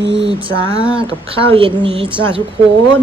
นี่จ้ากับข้าวเย็นนี้จ้าทุกคน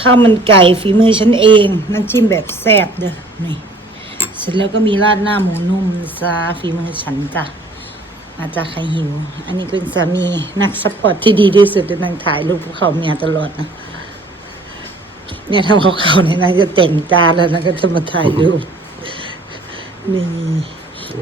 ข้าวมันไก่ฝีมือฉันเองน้ำจิ้มแบบแซ่บเด้อนี่เสร็จแล้วก็มีราดหน้าหมูนุ่มจ้าฝีมือฉันจ้ะมาจากใครหิว อันนี้เป็นสามีนักสปอร์ตที่ดีที่สุดในนางถ่ายรูปภูเขาเมียตลอดนะเนี่ยทำเขาเขาเนี่ยนางจะแต่งจานแล้วนางก็จะมาถ่ายรูปนี่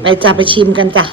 ไปจ้าไปชิมกันจ้ะ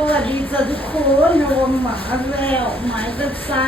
วัสดีจ้าทุกคนนวมหมาแล้วหมายก็ซา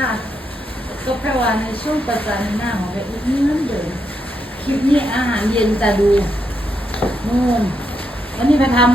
ก็แปลว่าในช่วงประจันหน้าของไปอุ้มนั่นเดิมคลิปนี้อาหารเย็นจะดูนู่นวันนี้ไปทำ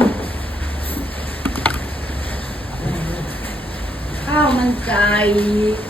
ข้าวมันไก่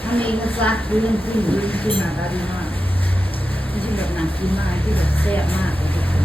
ทำเองนะจ๊ะดูน้ำจิ้มดูน้ำจิ้มหนาตาดีมากไม่ใช่แบบหนังกินมากที่แบบแซ่บมากเลยทุกคน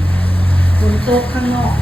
บนโต๊ะข้างนอก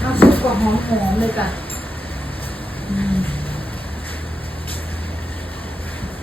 ข้าวสุกก็หอมๆเลยจ้ะ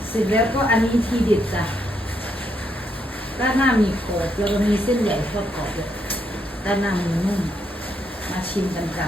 เสร็จแล้วก็อันนี้ทีเด็ดจ้ะด้านหน้ามีกรอบแล้วก็มีเส้นใหญ่ทอดกรอบเลยด้านหน้าหมูนุ่ม มาชิมกันจ้ะ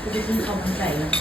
ก็จะกินข้าวมันไก่แล้ว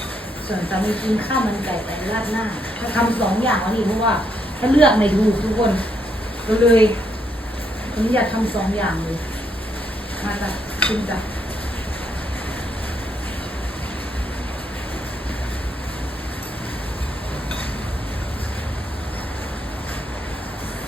ส่วนสามีกินข้าวมันไก่แต่ราดหน้าถ้าทำสองอย่างวันนี้เพราะว่าถ้าเลือกไม่ถูกทุกคนก็เลยวันนี้อยากทำสองอย่างเลย มาจ้ะชิมจ้ะ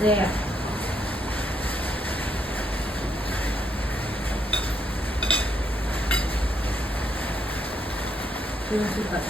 แซ่บคือสุดแบบ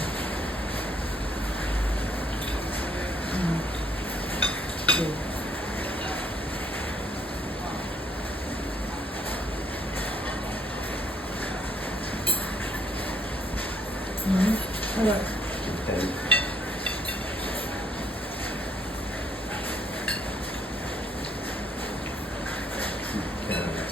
อืม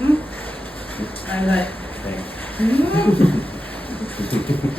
ดูอืมอร่อยอืมอร่อยอืม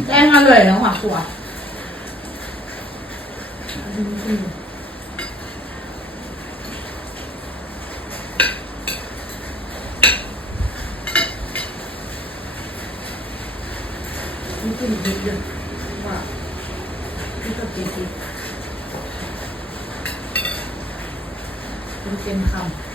แจ้งอร่อยแล้วหว่ะขวดนี่กินดีเลยว่านี่ก็กินดีเป็นเต็มคำอื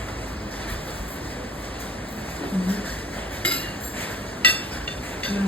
มอืม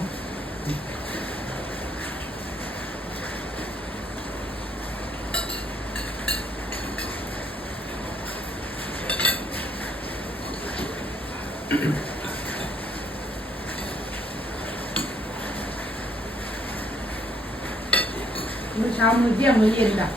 มื้อเช้ามื้อเที่ยงมื้อเย็นจ้ะ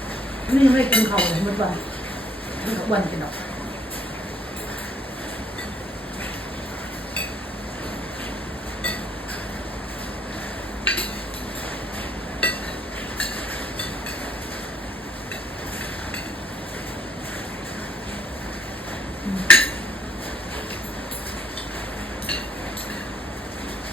นี่ไม่กินเข้าเลยมื้อวันมื้อวันกินดอก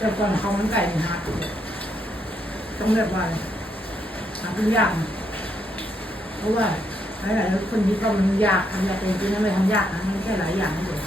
แต่ก่อนเขามันไก่เนี่ยฮะต้องแบบว่าหาเป็นยากเพราะว่าหลายๆคนที่ก็มันยากทำยากแต่จริงๆแล้วไม่ทำยากนะมันแค่หลายอย่างนี่เอง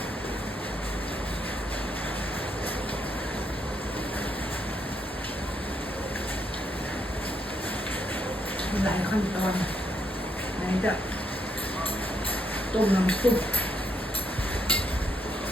มีหลายขั้นตอนไหนจะต้มน้ำซุป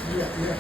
เลือดเลือด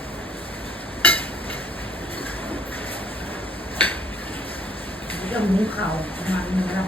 จะหุงข่าประมาณนึงแล้ว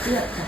เลือดค่ะ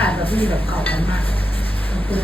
กาศแบบนี้แบบเข่ากันมากมันพูด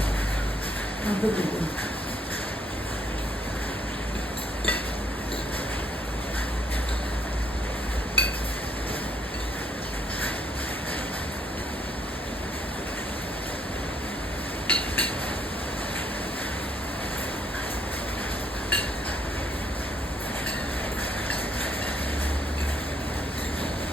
มันพูดจริ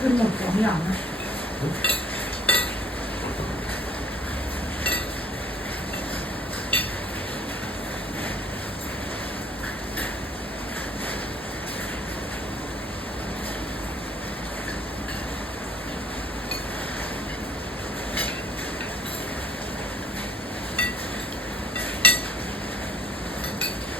ถ้าไปขึ้นหมดสองอย่างนะ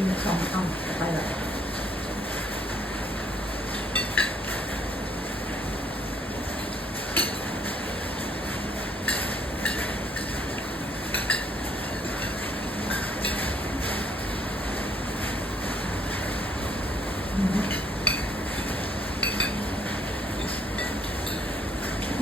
กินสองคำไปแล้ว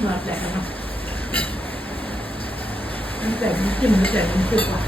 มาแจกนะมันแจกมันจิ้มมันแจกมันจุกว่ะ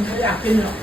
มันก็อยากกินหรอก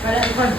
ไปแล้วทุกคน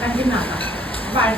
การกินหนักอะบาย